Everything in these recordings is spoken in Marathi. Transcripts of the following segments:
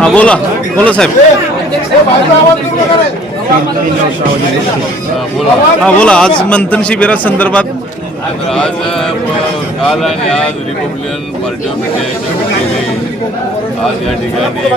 हा बोला. बोला साहेब. हा बोला. आज मंथन शिबिरासंदर्भात तर आज काल आणि आज रिपब्लिकन पार्टी ऑफ इंडियाच्या वतीने आज या ठिकाणी एक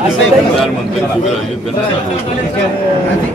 मंथन शिबिर आयोजित करण्यात आलं होतं.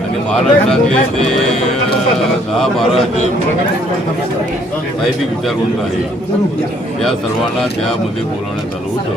आणि महाराष्ट्रातले ते दहा बारा जे साहित्यिक विचारवंत आहे या सर्वांना त्यामध्ये बोलावण्यात आलं होतं.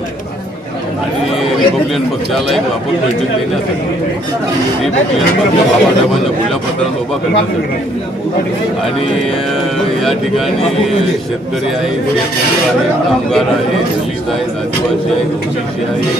आणि रिपब्लिकन पक्षाला एक व्यापक बैठक देण्यासाठी रिपब्लिकन पक्ष बाबासाहेबांच्या खुल्या पत्रात उभा करण्यासाठी आणि या ठिकाणी शेतकरी आहे शेतमजूर आहे कामगार आहे दलित आहेत आदिवासी आहेत ओबीसी आहे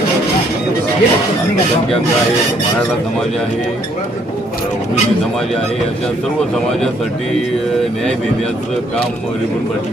अल्पसंख्याक आहे मराठा समाज आहे ओबीसी समाज आहे अशा सर्व समाजासाठी न्याय देण्याचं काम रिपब्लिकन पार्टी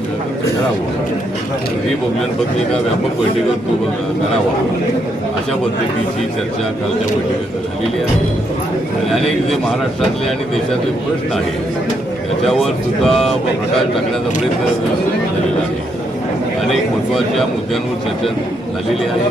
करावं. ही पक्ष पत्रिका व्यापक बैठकीवर तो करावा. अशा पद्धतीची चर्चा कालच्या बैठकीत झालेली आहे. आणि अनेक जे महाराष्ट्रातले आणि देशातले प्रश्न आहेत त्याच्यावर सुद्धा प्रकाश टाकण्याचा प्रयत्न झालेला आहे. अनेक महत्त्वाच्या मुद्द्यांवर चर्चा झालेली आहे.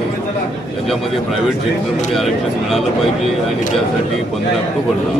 त्याच्यामध्ये प्रायव्हेट सेक्टरमध्ये आरक्षण मिळालं पाहिजे आणि त्यासाठी पंधरा ऑक्टोबरला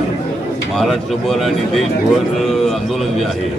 महाराष्ट्रभर आणि देशभर आंदोलन जे आहे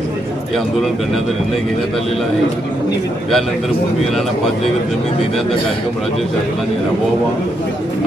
ते आंदोलन करण्याचा निर्णय घेण्यात आलेला आहे. त्यानंतर भूमिहीनांना पाच एकर जमीन देण्याचा कार्यक्रम राज्य शासनाने राबवावा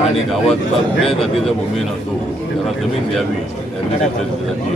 आणि गावातला कुठल्या जातीचा भूमिहीन असतो त्याला जमीन द्यावी ॲग्रिकल्चरसाठी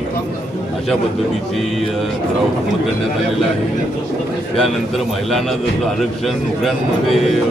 अशा पद्धतीची ठराव संमत करण्यात आलेला आहे. त्यानंतर महिलांना जसं आरक्षण नोकऱ्यांमध्ये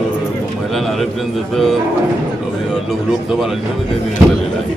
महिलांना आरक्षण जसं अ, लोकसभा राज्यसभेमध्ये देण्यात आलेलं आहे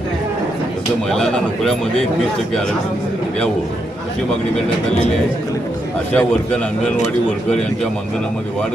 तसं महिलांना नोकऱ्यामध्ये तीस टक्के आरक्षण द्यावं अशी मागणी करण्यात आलेली आहे. अशा वर्कर अंगणवाडी वर्कर यांच्या मानधनामध्ये वाढ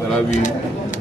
करावी.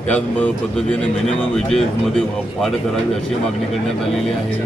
त्याच पद्धतीने मिनिमम वेजेसमध्ये वाढ करावी अशी मागणी करण्यात आलेली आहे.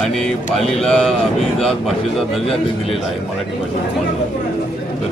आणि पालीला अभिजात भाषेचा दर्जा ते दिलेला आहे मराठी भाषेप्रमाणे.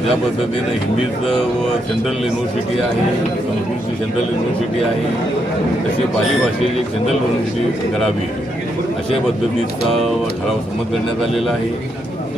ज्या पद्धतीनं हिंदीचं व सेंट्रल युनिव्हर्सिटी आहे संस्कृतची सेंट्रल युनिव्हर्सिटी आहे तशी पाली भाषेची एक सेंट्रल युनिव्हर्सिटी करावी. अशा पद्धतीचा ठराव संमत करण्यात आलेला आहे.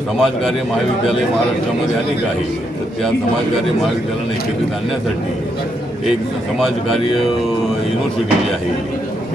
समाजकार्य महाविद्यालय महाराष्ट्रामध्ये अनेक आहे. तर त्या समाजकार्य महाविद्यालयाला एकत्रित आणण्यासाठी एक समाजकार्य युनिव्हर्सिटी जी आहे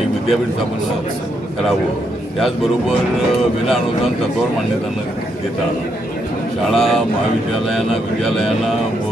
एक विद्यापीठ स्थापन करावं. त्याचबरोबर विना अनुदान तत्वावर मान्यता न देता शाळा महाविद्यालयांना विद्यालयांना व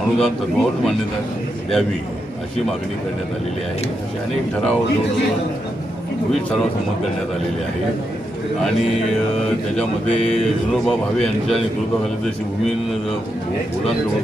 अनुदान तत्वावर मान्यता द्यावी अशी मागणी करण्यात आलेली आहे. असे अनेक ठराव जवळजवळ वीस ठराव संमत करण्यात आलेले आहेत. आणि त्याच्यामध्ये विनोबा भावे यांच्या नेतृत्वाखाली जशी भूमी बोलांजवळ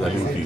झाली होती